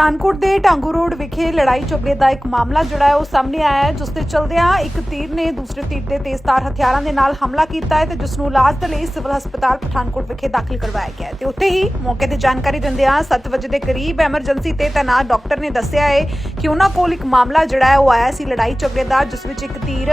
ਪਠਾਨਕੋਟ ਦੇ ਢਾਂਗੂ ਰੋਡ ਵਿਖੇ ਲੜਾਈ ਝਗੜੇ ਦਾ ਇੱਕ ਮਾਮਲਾ ਜਿਹੜਾ ਹੈ ਉਹ ਸਾਹਮਣੇ ਆਇਆ ਹੈ, ਜਿਸ ਦੇ ਚਲਦਿਆਂ ਇੱਕ ਤੀਰ ਨੇ ਦੂਸਰੇ ਤੀਰ ਦੇ ਤੇਜ਼ਧਾਰ ਹਥਿਆਰਾਂ ਦੇ ਨਾਲ ਹਮਲਾ ਕੀਤਾ ਹੈ ਤੇ ਜਿਸ ਨੂੰ ਇਲਾਜ ਦੇ ਲਈ ਸਿਵਲ ਹਸਪਤਾਲ ਪਠਾਨਕੋਟ ਵਿਖੇ ਦਾਖਲ ਕਰਵਾਇਆ ਗਿਆ ਹੈ। ਤੇ ਉੱਥੇ ਹੀ ਮੌਕੇ ਤੇ ਜਾਣਕਾਰੀ ਦਿੰਦਿਆਂ 7 ਵਜੇ ਦੇ ਕਰੀਬ ਐਮਰਜੈਂਸੀ ਤੇ ਤੈਨਾਤ ਡਾਕਟਰ ਨੇ ਦੱਸਿਆ ਹੈ ਕਿ ਉਹਨਾਂ ਕੋਲ ਇੱਕ ਮਾਮਲਾ ਜਿਹੜਾ ਹੈ ਉਹ ਆਇਆ ਸੀ ਲੜਾਈ ਝਗੜੇ ਦਾ, ਜਿਸ ਵਿੱਚ ਇੱਕ ਤੀਰ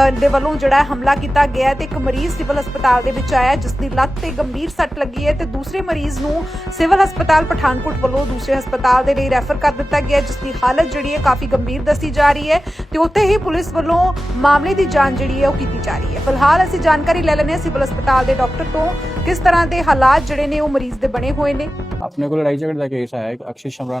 ਦੇ ਵੱਲੋਂ ਜਿਹੜਾ ਹੈ ਹਮਲਾ ਕੀਤਾ ਗਿਆ ਤੇ ਇੱਕ ਮਰੀਜ਼ ਸਿਵਲ ਹਸਪਤਾਲ ਦੇ ਵਿੱਚ ਆਇਆ ਜਿਸ ਦੀ ਲੱਤ ਤੇ ਗੰਭੀਰ ਸੱਟ ਲੱਗੀ ਹੈ ਤੇ ਦੂਸਰੇ ਮਰੀਜ਼ ਨੂੰ ਸਿਵਲ ਹਸਪਤਾਲ ਪਠਾਨਕੋਟ ਵੱਲੋਂ ਦੂਸਰੇ ਹਸਪਤਾਲ ਦੇ ਲਈ ਰੈਫਰ ਕਰ ਦਿੱਤਾ ਗਿਆ ਜਿਸ ਦੀ ਹਾਲਤ ਜਿਹੜੀ ਹੈ ਕਾਫੀ ਗੰਭੀਰ ਦੱਸੀ ਜਾ ਰਹੀ ਹੈ ਤੇ ਉੱਥੇ ਹੀ ਪੁਲਿਸ ਵੱਲੋਂ ਮਾਮਲੇ ਦੀ ਜਾਂਚ ਜਿਹੜੀ ਹੈ ਉਹ ਕੀਤੀ ਜਾ ਰਹੀ ਹੈ। ਫਿਲਹਾਲ ਅਸੀਂ ਜਾਣਕਾਰੀ ਲੈ ਹਾਂ ਸਿਵਲ ਹਸਪਤਾਲ ਦੇ ਡਾਕਟਰ ਤੋਂ ਕਿਸ ਤਰ੍ਹਾਂ ਦੇ ਹਾਲਾਤ ਜਿਹੜੇ ਨੇ ਉਹ ਮਰੀਜ਼ ਦੇ ਬਣੇ ਹੋਏ ਨੇ। ਆਪਣੇ ਕੋਲ ਲੜਾਈ ਝਗੜੇ ਦਾ ਕੇਸ ਆਇਆ ਇੱਕ ਅਕਸ਼ੇ ਸ਼ਮਰਾ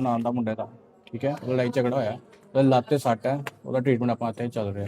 ਨਾਮ ਦਾ ਮੁੰਡੇ ਦਾ ਠੀਕ ਹੈ? ਲੜਾਈ ਝਗੜਾ ਹੋਇਆ ਉਹਦੇ ਲੱਤ ਤੇ ਸੱਟ ਹੈ ਉਹਦਾ ਟ੍ਰੀਟਮੈਂਟ ਆਪਾਂ ਇੱਥੇ ਚੱਲ ਰਿਹਾ।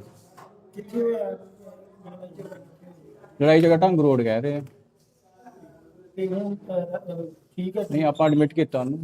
ਕਿੱਥੇ ਹੋਇਆ? ਲੜਾਈ ਝਗੜਾ ਢੰਗ ਰੋਡ ਗਏ ਰਹੇ ਆ। ਤੇ ਠੀਕ ਹੈ। ਨਹੀਂ ਆਪਾਂ ਐਡਮਿਟ ਕੀਤਾ ਉਹਨੂੰ।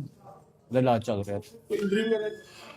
ਉਹਦਾ ਇਲਾਜ ਚੱਲ ਰਿਹਾ। ਕੋਈ ਇੰਜਰੀ ਵਗੈਰਾ?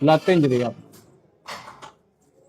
ਲੱਤ ਇੰਜਰੀ ਆ।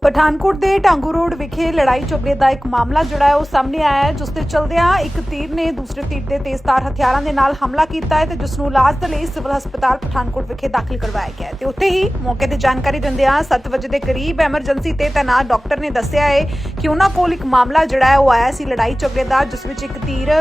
ਪਠਾਨਕੋਟ ਦੇ ਢਾਂਗੂ ਰੋਡ ਵਿਖੇ ਲੜਾਈ ਝਗੜੇ ਦਾ ਇੱਕ ਮਾਮਲਾ ਜਿਹੜਾ ਹੈ ਉਹ ਸਾਹਮਣੇ ਆਇਆ ਹੈ, ਜਿਸ ਦੇ ਚਲਦਿਆਂ ਇੱਕ ਤੀਰ ਨੇ ਦੂਸਰੇ ਤੀਰ ਦੇ ਤੇਜ਼ਧਾਰ ਹਥਿਆਰਾਂ ਦੇ ਨਾਲ ਹਮਲਾ ਕੀਤਾ ਹੈ ਤੇ ਜਿਸ ਨੂੰ ਇਲਾਜ ਦੇ ਲਈ ਸਿਵਲ ਹਸਪਤਾਲ ਪਠਾਨਕੋਟ ਵਿਖੇ ਦਾਖਲ ਕਰਵਾਇਆ ਗਿਆ ਹੈ। ਤੇ ਉੱਥੇ ਹੀ ਮੌਕੇ ਤੇ ਜਾਣਕਾਰੀ ਦਿੰਦਿਆਂ 7 ਵਜੇ ਦੇ ਕਰੀਬ ਐਮਰਜੈਂਸੀ ਤੇ ਤੈਨਾਤ ਡਾਕਟਰ ਨੇ ਦੱਸਿਆ ਹੈ ਕਿ ਉਹਨਾਂ ਕੋਲ ਇੱਕ ਮਾਮਲਾ ਜਿਹੜਾ ਹੈ ਉਹ ਆਇਆ ਸੀ ਲੜਾਈ ਝਗੜੇ ਦਾ, ਜਿਸ ਵਿੱਚ ਇੱਕ ਤੀਰ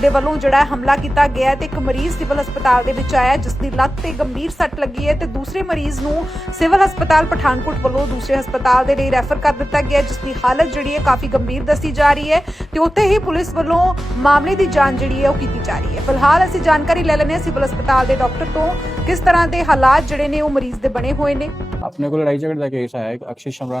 ਦੇ ਵੱਲੋਂ ਜਿਹੜਾ ਹਮਲਾ ਕੀਤਾ ਗਿਆ ਤੇ ਇੱਕ ਮਰੀਜ਼ ਸਿਵਲ ਹਸਪਤਾਲ ਦੇ ਵਿੱਚ ਆਇਆ ਜਿਸ ਦੀ ਲੱਤ ਤੇ ਗੰਭੀਰ ਸੱਟ ਲੱਗੀ ਹੈ ਤੇ ਦੂਸਰੇ ਮਰੀਜ਼ ਨੂੰ ਸਿਵਲ ਹਸਪਤਾਲ ਪਠਾਨਕੋਟ ਵੱਲੋਂ ਦੂਸਰੇ ਹਸਪਤਾਲ ਦੇ ਲਈ ਰੈਫਰ ਕਰ ਦਿੱਤਾ ਗਿਆ ਜਿਸ ਦੀ ਹਾਲਤ ਜਿਹੜੀ ਹੈ ਕਾਫੀ ਗੰਭੀਰ ਦੱਸੀ ਜਾ ਰਹੀ ਹੈ ਤੇ ਉੱਥੇ ਹੀ ਪੁਲਿਸ ਵੱਲੋਂ ਮਾਮਲੇ ਦੀ ਜਾਂਚ ਜਿਹੜੀ ਹੈ ਉਹ ਕੀਤੀ ਜਾ ਰਹੀ ਹੈ। ਫਿਲਹਾਲ ਅਸੀਂ ਜਾਣਕਾਰੀ ਲੈ ਲੈਂਦੇ ਹਾਂ ਸਿਵਲ ਹਸਪਤਾਲ ਦੇ ਡਾਕਟਰ ਤੋਂ ਕਿਸ ਤਰ੍ਹਾਂ ਦੇ ਹਾਲਾਤ ਜਿਹੜੇ ਨੇ ਉਹ ਮਰੀਜ਼ ਦੇ ਬਣੇ ਹੋਏ ਨੇ। ਆਪਣੇ ਕੋਲ ਲੜਾਈ ਝਗੜੇ ਦਾ ਕੇਸ ਆਇਆ ਇੱਕ ਅਕਸ਼ੇ ਸ਼ਮਰਾ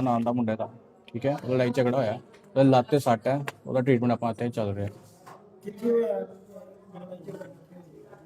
ਨਾਮ ਦਾ ਮੁੰਡੇ ਦਾ ਠੀਕ ਹੈ? ਲੜਾਈ ਝਗੜਾ ਹੋਇਆ ਉਹਦੇ ਲੱਤ ਤੇ ਸੱਟ ਹੈ ਉਹਦਾ ਟ੍ਰੀਟਮੈਂਟ ਆਪਾਂ ਇੱਥੇ ਚੱਲ ਰਿਹਾ। ਕਿੱਥੇ ਹੋਇਆ?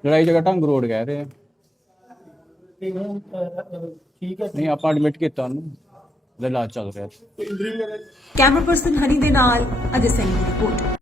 ਲੜਾਈ ਝਗੜਾ ਢੰਗ ਰੋਡ ਗਏ ਰਹੇ ਆ। ਠੀਕ ਹੈ। ਨਹੀਂ ਆਪਾਂ ਐਡਮਿਟ ਕੀਤਾ ਉਹਨੂੰ। ਉਹਦਾ ਇਲਾਜ ਚੱਲ ਰਿਹਾ। ਕੋਈ ਕੈਮਰਾ ਪਰਸਨ ਹਨੀ ਦੇ ਨਾਲ ਅਜੇ ਸੈਨੀ ਦੀ ਰਿਪੋਰਟ।